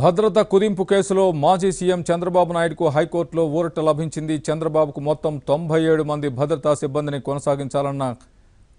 భద్రత కుదింపు కేసులో మాజీ సీఎం చంద్రబాబు నాయుడుకు హైకోర్టులో ఊరట లభించింది. చంద్రబాబుకు మొత్తం తొంభై ఏడు మంది భద్రతా సిబ్బందిని కొనసాగించాలన్న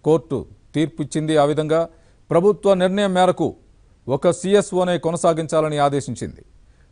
కోర్టు తీర్పిచ్చింది. ఆ విధంగా ప్రభుత్వ నిర్ణయం మేరకు ఒక సీఎస్ఓనే కొనసాగించాలని ఆదేశించింది.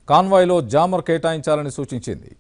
కాన్వాయ్లో జామర్ కేటాయించాలని సూచించింది.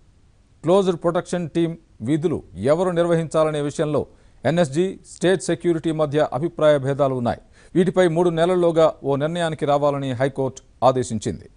క్లోజ్డ్ ప్రొటెక్షన్ టీం విధులు ఎవరు నిర్వహించాలనే విషయంలో ఎన్ఎస్జీ స్టేట్ సెక్యూరిటీ మధ్య అభిప్రాయ భేదాలు ఉన్నాయి. వీటిపై మూడు నెలల్లోగా ఓ నిర్ణయానికి రావాలని హైకోర్టు ఆదేశించింది.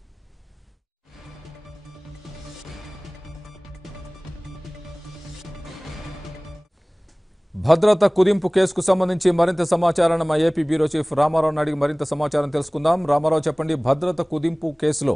భద్రత కుదింపు కేసుకు సంబంధించి మరింత సమాచారాన్ని మా ఏపీ బ్యూరో చీఫ్ రామారావు అడిగి మరింత సమాచారం తెలుసుకుందాం. రామారావు చెప్పండి భద్రత కుదింపు కేసులో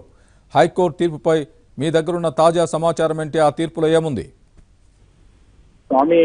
హైకోర్టు తీర్పుపై మీ దగ్గరున్న తాజా సమాచారం ఏంటి? ఆ తీర్పులో ఏముంది? స్వామి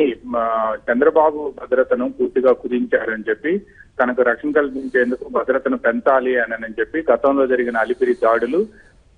చంద్రబాబు భద్రతను పూర్తిగా కుదించారని చెప్పి తనకు రక్షణ కల్పించేందుకు భద్రతను పెంచాలి అని అని చెప్పి గతంలో జరిగిన అలిపిరి దాడులు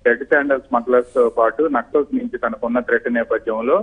రెడ్ శాండల్ స్మగ్లర్స్తో పాటు నక్సల్స్ నుంచి తనకున్న థ్రెట్ నేపథ్యంలో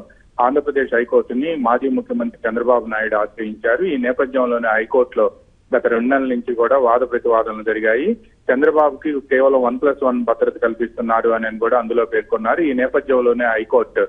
ఆంధ్రప్రదేశ్ హైకోర్టుని మాజీ ముఖ్యమంత్రి చంద్రబాబు నాయుడు ఆశ్రయించారు. ఈ నేపథ్యంలోనే హైకోర్టులో గత రెండు నెలల నుంచి కూడా వాద ప్రతివాదనలు జరిగాయి. చంద్రబాబుకి కేవలం వన్ ప్లస్ వన్ భద్రత కల్పిస్తున్నారు అని కూడా అందులో పేర్కొన్నారు. ఈ నేపథ్యంలోనే హైకోర్టు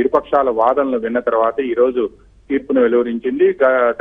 ఇరుపక్షాల వాదనలు విన్న తర్వాత ఈ రోజు తీర్పును వెలువరించింది.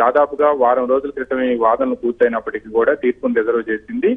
దాదాపుగా వారం రోజుల క్రితమే ఈ వాదనలు పూర్తయినప్పటికీ కూడా తీర్పును రిజర్వ్ చేసింది.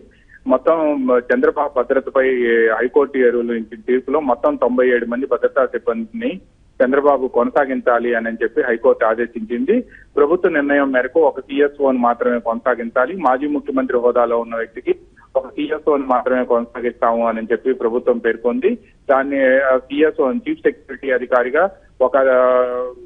మొత్తం చంద్రబాబు భద్రతపై హైకోర్టు హైకోర్టు నుంచి తీర్పులో మొత్తం తొంభై ఏడు మంది భద్రతా సిబ్బందిని చంద్రబాబు కొనసాగించాలి అని చెప్పి హైకోర్టు ఆదేశించింది. ప్రభుత్వ నిర్ణయం మేరకు ఒక సిఎస్ఓను మాత్రమే కొనసాగించాలి. మాజీ ముఖ్యమంత్రి హోదాలో ఉన్న వ్యక్తికి ఒక సిఎస్ఓని మాత్రమే కొనసాగిస్తాము అని చెప్పి ప్రభుత్వం పేర్కొంది. దాన్ని సిఎస్ఓ చీఫ్ సెక్యూరిటీ అధికారిగా ఒక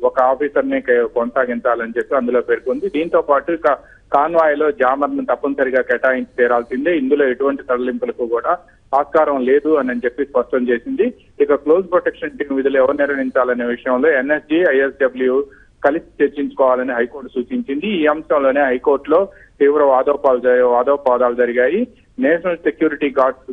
ఒక ఆఫీసర్ని కొనసాగించాలని చెప్పి అందులో పేర్కొంది. దీంతో పాటు ఇక కాన్వాయ్లో తప్పనిసరిగా కేటాయించి తీరాల్సిందే. ఇందులో ఎటువంటి తరలింపులకు కూడా ఆస్కారం లేదు అని చెప్పి స్పష్టం చేసింది. ఇక క్లోజ్ ప్రొటెక్షన్ టీం విధులు ఎవరు నిర్వహించాలనే విషయంలో ఎన్ఎస్జీ ఐఎస్డబ్ల్యూ కలిసి చర్చించుకోవాలని హైకోర్టు సూచించింది. ఈ అంశంలోనే హైకోర్టులో తీవ్ర వాదోపాలు వాదోపాదాలు జరిగాయి. నేషనల్ సెక్యూరిటీ గార్డ్స్కు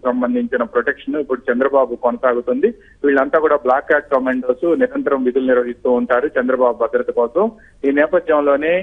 సంబంధించిన ప్రొటెక్షన్ ఇప్పుడు చంద్రబాబు కొనసాగుతుంది. వీళ్ళంతా కూడా బ్లాక్ హ్యాట్ కమాండోస్ నిరంతరం విధులు నిర్వహిస్తూ ఉంటారు చంద్రబాబు భద్రత కోసం. ఈ నేపథ్యంలోనే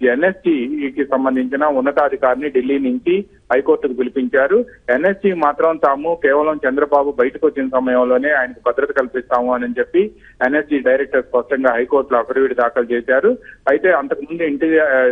ఎన్ఎస్జీకి సంబంధించిన ఉన్నతాధికారిని ఢిల్లీ నుంచి హైకోర్టుకు పిలిపించారు. ఎన్ఎస్జీ మాత్రం తాము కేవలం చంద్రబాబు బయటకు వచ్చిన సమయంలోనే ఆయనకు భద్రత కల్పిస్తాము అని చెప్పి ఎన్ఎస్జీ డైరెక్టర్ స్పష్టంగా హైకోర్టులో అఫిడవిట్ దాఖలు చేశారు. అయితే అంతకుముందు ఇంటి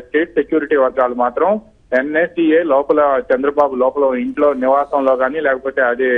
స్టేట్ సెక్యూరిటీ వర్గాలు మాత్రం ఎన్ఎస్సీఏ లోపల చంద్రబాబు లోపల ఇంట్లో నివాసంలో కానీ లేకపోతే అదే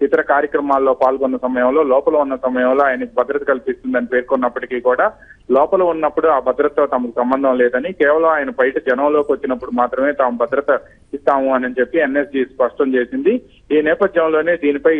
ఇతర కార్యక్రమాల్లో పాల్గొన్న సమయంలో లోపల ఉన్న సమయంలో ఆయనకు భద్రత కల్పిస్తుందని పేర్కొన్నప్పటికీ కూడా లోపల ఉన్నప్పుడు ఆ భద్రతతో తమకు సంబంధం లేదని కేవలం ఆయన బయట జనంలోకి వచ్చినప్పుడు మాత్రమే తాము భద్రత ఇస్తాము అని చెప్పి ఎన్ఎస్జి స్పష్టం చేసింది. ఈ నేపథ్యంలోనే దీనిపై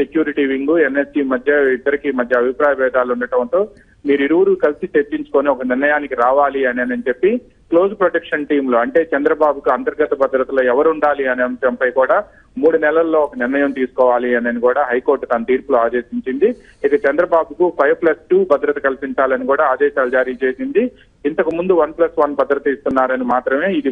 సెక్యూరిటీ వింగ్ ఎన్ఎస్జి మధ్య ఇద్దరికి మధ్య అభిప్రాయ భేదాలు ఉండటంతో మీరు ఇరువురు కలిసి చర్చించుకొని ఒక నిర్ణయానికి రావాలి అని అని చెప్పి క్లోజ్ ప్రొటెక్షన్ టీమ్లో అంటే చంద్రబాబుకు అంతర్గత భద్రతలో ఎవరు ఉండాలి అనే అంశంపై కూడా మూడు నెలల్లో ఒక నిర్ణయం తీసుకోవాలి అని కూడా హైకోర్టు తన తీర్పులో ఆదేశించింది. ఇక చంద్రబాబుకు ఫైవ్ ప్లస్ టూ భద్రత కల్పించాలని కూడా ఆదేశాలు జారీ చేసింది. ఇంతకు ముందు వన్ ప్లస్ వన్ భద్రత ఇస్తున్నారని మాత్రమే ఇది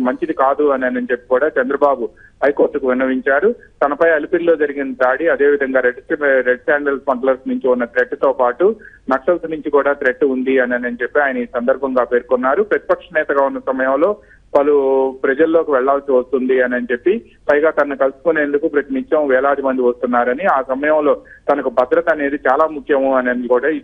మంచిది కాదు అని అని చెప్పి కూడా చంద్రబాబు హైకోర్టుకు విన్నవించారు. తనపై అలిపిరిలో జరిగిన దాడి అదేవిధంగా రెడ్ రెడ్ శాండల్ స్మగ్లర్స్ నుంచి ఉన్న థ్రెట్తో పాటు నక్సల్స్ నుంచి కూడా థ్రెట్ ఉంది అని అని చెప్పి ఆయన ఈ సందర్భంగా పేర్కొన్నారు. ప్రతిపక్ష నేతగా ఉన్న సమయంలో పలు ప్రజల్లోకి వెళ్ళాల్సి వస్తుంది అని అని చెప్పి పైగా తనను కలుసుకునేందుకు ప్రతినిత్యం వేలాది మంది వస్తున్నారని ఆ సమయంలో తనకు భద్రత అనేది చాలా ముఖ్యము అని కూడా ఈ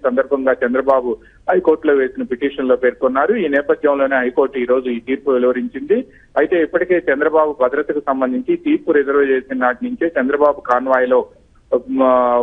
సందర్భంగా చంద్రబాబు హైకోర్టులో వేసిన పిటిషన్లో పేర్కొన్నారు. ఈ నేపథ్యంలోనే హైకోర్టు ఈ రోజు ఈ తీర్పు వెలువరించింది. అయితే ఇప్పటికే చంద్రబాబు భద్రతకు సంబంధించి తీర్పు రిజర్వ్ చేసిన నాటి నుంచే చంద్రబాబు కాన్వాయ్లో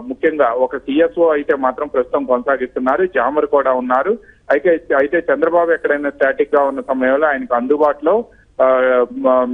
ముఖ్యంగా ఒక సిఎస్ఓ అయితే మాత్రం ప్రస్తుతం కొనసాగిస్తున్నారు. జామర్ కూడా ఉన్నారు. అయితే అయితే చంద్రబాబు ఎక్కడైనా స్టాటిక్గా ఉన్న సమయంలో ఆయనకు అందుబాటులో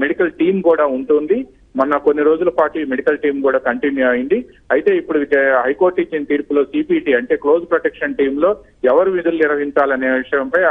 మెడికల్ టీం కూడా ఉంటుంది. మొన్న కొన్ని రోజుల పాటు ఈ మెడికల్ టీం కూడా కంటిన్యూ అయింది. అయితే ఇప్పుడు హైకోర్టు ఇచ్చిన తీర్పులో సిపిటి అంటే క్లోజ్ ప్రొటెక్షన్ టీమ్లో ఎవరు విధులు నిర్వహించాలనే విషయంపై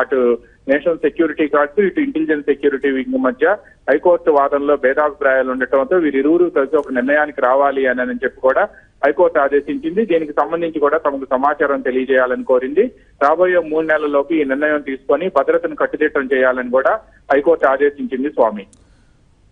అటు నేషనల్ సెక్యూరిటీ గార్డ్స్ ఇటు ఇంటెలిజెన్స్ సెక్యూరిటీ వింగ్ మధ్య హైకోర్టు వాదనలో భేదాభిప్రాయాలు ఉండటంతో వీరిరువురు కలిసి ఒక నిర్ణయానికి రావాలి అని చెప్పి కూడా హైకోర్టు ఆదేశించింది. దీనికి సంబంధించి కూడా తమకు సమాచారం తెలియజేయాలని కోరింది. రాబోయే మూడు నెలల్లోపు ఈ నిర్ణయం తీసుకొని భద్రతను కట్టుదిట్టం చేయాలని కూడా హైకోర్టు ఆదేశించింది స్వామి.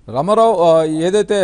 రామారావు ఏదైతే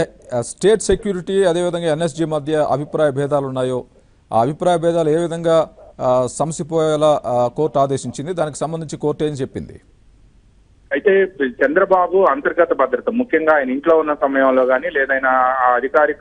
స్టేట్ సెక్యూరిటీ అదేవిధంగా ఎన్ఎస్జీ మధ్య అభిప్రాయ భేదాలు ఉన్నాయో ఆ అభిప్రాయ భేదాలు ఏ విధంగా సమసిపోయేలా కోర్టు ఆదేశించింది. దానికి సంబంధించి కోర్టు ఏం చెప్పింది? అయితే చంద్రబాబు అంతర్గత భద్రత ముఖ్యంగా ఆయన ఇంట్లో ఉన్న సమయంలో కానీ లేదైనా ఆ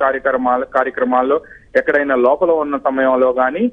కార్యక్రమాల కార్యక్రమాల్లో ఎక్కడైనా లోపల ఉన్న సమయంలో కానీ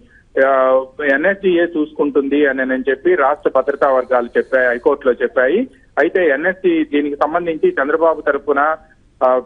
ఎన్ఎస్డిఏ చూసుకుంటుంది అని నేను చెప్పి రాష్ట్ర భద్రతా వర్గాలు చెప్పాయి హైకోర్టులో చెప్పాయి. అయితే ఎన్ఎస్సి దీనికి సంబంధించి చంద్రబాబు తరఫున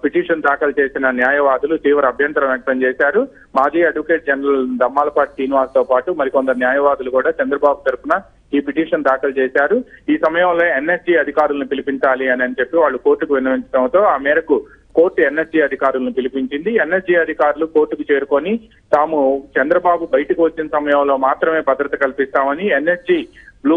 పిటిషన్ దాఖలు చేసిన న్యాయవాదులు తీవ్ర అభ్యంతరం వ్యక్తం చేశారు. మాజీ అడ్వకేట్ జనరల్ దమ్మాలపాటి శ్రీనివాస్తో పాటు మరికొందరు న్యాయవాదులు కూడా చంద్రబాబు తరఫున ఈ పిటిషన్ దాఖలు చేశారు. ఈ సమయంలో ఎన్ఎస్జీ అధికారులను పిలిపించాలి అని అని చెప్పి వాళ్ళు కోర్టుకు విన్నవించడంతో ఆ మేరకు కోర్టు ఎన్ఎస్జీ అధికారులను పిలిపించింది. ఎన్ఎస్జీ అధికారులు కోర్టుకు చేరుకొని తాము చంద్రబాబు బయటకు వచ్చిన సమయంలో మాత్రమే భద్రత కల్పిస్తామని ఎన్ఎస్జీ బ్లూ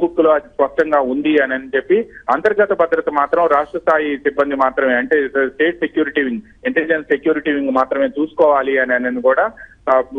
బుక్లో అది స్పష్టంగా ఉంది అని అని చెప్పి అంతర్గత భద్రత మాత్రం రాష్ట్ర స్థాయి సిబ్బంది మాత్రమే అంటే state security wing intelligence security wing మాత్రమే చూసుకోవాలి అని అని కూడా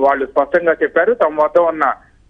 వాళ్ళు స్పష్టంగా చెప్పారు. తమ వద్ద ఉన్న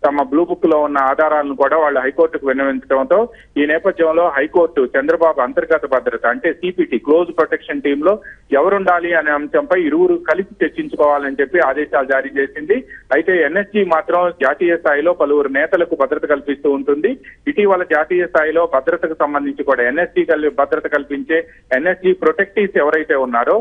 తమ బ్లూ బుక్లో ఉన్న ఆధారాలను కూడా వాళ్ళు హైకోర్టుకు విన్నవించడంతో ఈ నేపథ్యంలో హైకోర్టు చంద్రబాబు అంతర్గత భద్రత అంటే సిపిటి క్లోజ్ ప్రొటెక్షన్ టీమ్లో ఎవరుండాలి అనే అంశంపై ఇరువురు కలిసి చర్చించుకోవాలని చెప్పి ఆదేశాలు జారీ చేసింది. అయితే ఎన్ఎస్జీ మాత్రం జాతీయ స్థాయిలో పలువురు నేతలకు భద్రత కల్పిస్తూ ఉంటుంది. ఇటీవల జాతీయ స్థాయిలో భద్రతకు సంబంధించి కూడా ఎన్ఎస్జీ భద్రత కల్పించే ఎన్ఎస్జీ ప్రొటెక్టీవ్స్ ఎవరైతే ఉన్నారో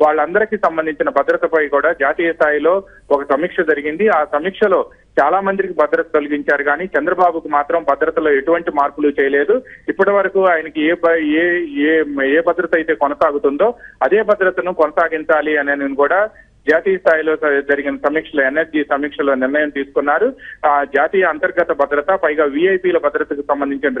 వాళ్ళందరికీ సంబంధించిన భద్రతపై కూడా జాతీయ స్థాయిలో ఒక సమీక్ష జరిగింది. ఆ సమీక్షలో చాలా మందికి భద్రత తొలగించారు కానీ చంద్రబాబుకు మాత్రం భద్రతలో ఎటువంటి మార్పులు చేయలేదు. ఇప్పటి వరకు ఆయనకి ఏ భ- ఏ ఏ ఏ భద్రత అయితే కొనసాగుతుందో అదే భద్రతను కొనసాగించాలి అని కూడా జాతీయ స్థాయిలో జరిగిన సమీక్షలో ఎన్ఎస్జీ సమీక్షలో నిర్ణయం తీసుకున్నారు. ఆ జాతీయ అంతర్గత భద్రత పైగా విఐపీల భద్రతకు సంబంధించిన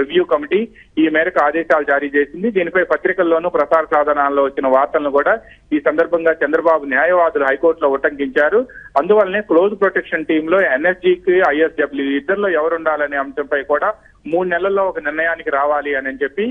రివ్యూ కమిటీ ఈ మేరకు ఆదేశాలు జారీ చేసింది. దీనిపై పత్రికల్లోనూ ప్రసార సాధనాల్లో వచ్చిన వార్తలను కూడా ఈ సందర్భంగా చంద్రబాబు న్యాయవాదులు హైకోర్టులో ఉటంకించారు. అందువల్లనే క్లోజ్ ప్రొటెక్షన్ టీమ్లో ఎన్ఎస్జీకి ఐఎస్డబ్ల్యూ ఇద్దరిలో ఎవరుండాలనే అంశంపై కూడా మూడు నెలల్లో ఒక నిర్ణయానికి రావాలి అని చెప్పి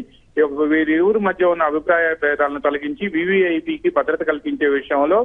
వీరిరువురు మధ్య ఉన్న అభిప్రాయ భేదాలను తొలగించి వివిఐపికి భద్రత కల్పించే విషయంలో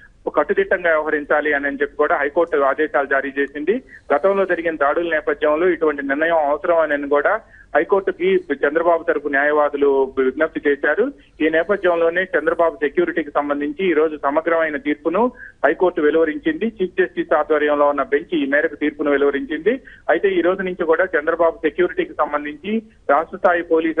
కట్టుదిట్టంగా వ్యవహరించాలి అని చెప్పి కూడా హైకోర్టు ఆదేశాలు జారీ చేసింది. గతంలో జరిగిన దాడుల నేపథ్యంలో ఇటువంటి నిర్ణయం అవసరం అని కూడా హైకోర్టుకి చంద్రబాబు తరపు న్యాయవాదులు విజ్ఞప్తి చేశారు. ఈ నేపథ్యంలోనే చంద్రబాబు సెక్యూరిటీకి సంబంధించి ఈ రోజు సమగ్రమైన తీర్పును హైకోర్టు వెలువరించింది. చీఫ్ జస్టిస్ ఆధ్వర్యంలో ఉన్న బెంచ్ ఈ మేరకు తీర్పును వెలువరించింది. అయితే ఈ రోజు నుంచి కూడా చంద్రబాబు సెక్యూరిటీకి సంబంధించి రాష్ట్ర స్థాయి పోలీసు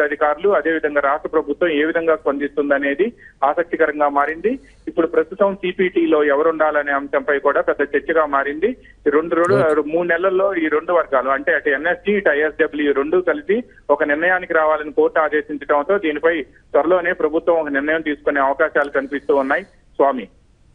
అధికారులు అదేవిధంగా రాష్ట్ర ప్రభుత్వం ఏ విధంగా స్పందిస్తుందనేది ఆసక్తికరంగా మారింది. ఇప్పుడు ప్రస్తుతం సిపిటిలో ఎవరుండాలనే అంశంపై కూడా పెద్ద చర్చగా మారింది. రెండు రెండు మూడు నెలల్లో ఈ రెండు వర్గాలు అంటే అటు ఎన్ఎస్జీ ఇటు ఐఎస్డబ్ల్యూ రెండు కలిసి ఒక నిర్ణయానికి రావాలని కోర్టు ఆదేశించడంతో దీనిపై త్వరలోనే ప్రభుత్వం ఒక నిర్ణయం తీసుకునే అవకాశాలు కనిపిస్తూ ఉన్నాయి. Swami.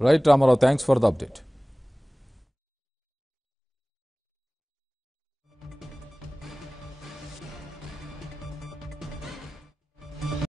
Right Ramarao thanks for the update